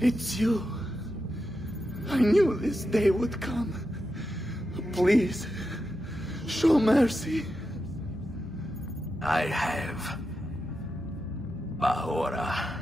It's you. I knew this day would come. Please, show mercy. I have. Ma ora,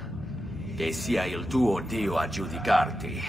che sia il tuo Dio a giudicarti.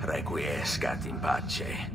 Requiescat in pace.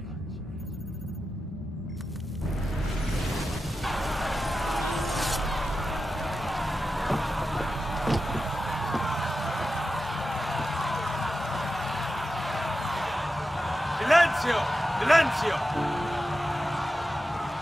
Silenzio! Silenzio!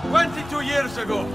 Twenty-two years ago,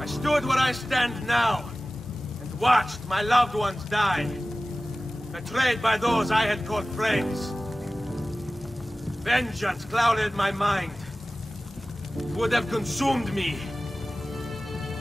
I stood where I stand now and watched my loved ones die, betrayed by those I had called friends. Vengeance clouded my mind. It would have consumed me,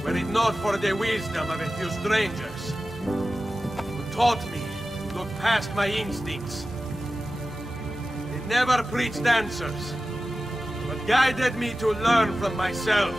were it not for the wisdom of a few strangers who taught me to look past my instincts they never preached answers, but guided me to learn from myself.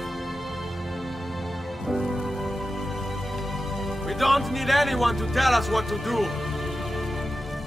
We don't need anyone to tell us what to do.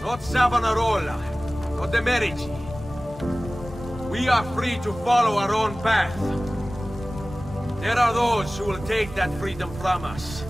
Not Savonarola, not the Medici. We are free to follow our own path. There are those who will take that freedom from us.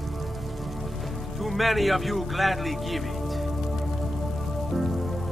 Too many of you gladly give it.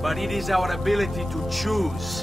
But it is our ability to choose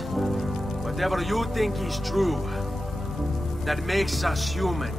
whatever you think is true that makes us human.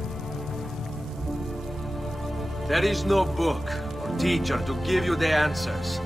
There is no book or teacher to give you the answers,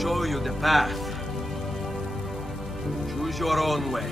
show you the path. Choose your own way.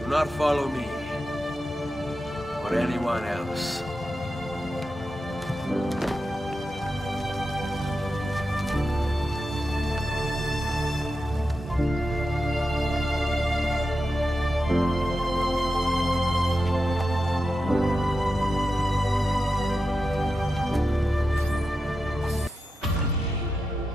Do not follow me or anyone else.